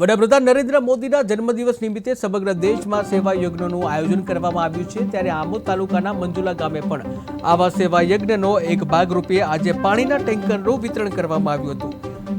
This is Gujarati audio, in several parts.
વડાપ્રધાન નરેન્દ્ર મોદીના જન્મદિવસ નિમિત્તે સમગ્ર દેશમાં સેવા યજ્ઞનું આયોજન કરવામાં આવ્યું છે. ત્યારે આમોદ તાલુકાના મંજુલા ગામે પણ આવા સેવા યજ્ઞનો એક ભાગરૂપે આજે પાણીના ટેન્કરનું વિતરણ કરવામાં આવ્યું હતું.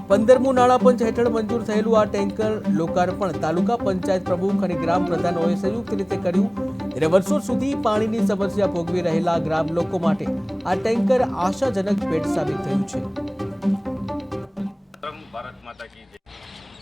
પંદરમું નાણાપંચ હેઠળ મંજૂર થયેલું આ ટેન્કર લોકાર્પણ તાલુકા પંચાયત પ્રમુખ અને ગ્રામ પ્રધાનોએ સંયુક્ત રીતે કર્યું. ત્યારે વર્ષો સુધી પાણીની સમસ્યા ભોગવી રહેલા ગ્રામ લોકો માટે આ ટેન્કર આશાજનક ભેટ સાબિત થયું છે.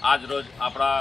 આજ રોજ આપણા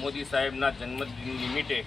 મોદી સાહેબના જન્મદિન નિમિત્તે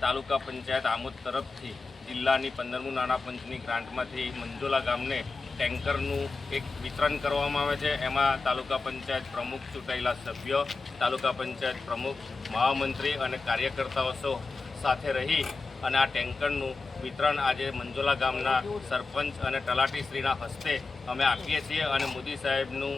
તાલુકા પંચાયત આમોદ તરફથી જિલ્લાની પંદરમું નાણાં પંચની ગ્રાન્ટમાંથી મંજોલા ગામને ટેન્કરનું એક વિતરણ કરવામાં આવે છે. એમાં તાલુકા પંચાયત પ્રમુખ ચૂંટાયેલા સભ્ય, તાલુકા પંચાયત પ્રમુખ, મહામંત્રી અને કાર્યકર્તાઓ સૌ સાથે રહી અને આ ટેન્કરનું વિતરણ આજે મંજોલા ગામના સરપંચ અને તલાટીશ્રીના હસ્તે અમે આપીએ છીએ અને મોદી સાહેબનું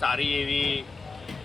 સારી એવી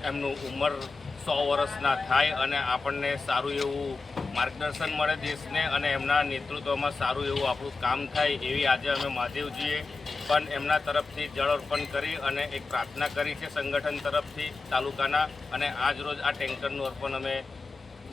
એમનું ઉંમર સો વર્ષના થાય અને આપણને સારું એવું માર્ગદર્શન મળે દેશને અને એમના નેતૃત્વમાં સારું એવું આપણું કામ થાય એવી આજે અમે મહાદેવજીએ પણ એમના તરફથી જળ અર્પણ કરી અને એક પ્રાર્થના કરી છે સંગઠન તરફથી તાલુકાના અને આજ રોજ આ ટેન્કરનું અર્પણ અમે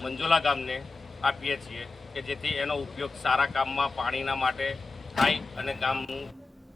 મંજોલા ગામને આપીએ છીએ કે જેથી એનો ઉપયોગ સારા કામમાં પાણીના માટે થાય અને ગામનું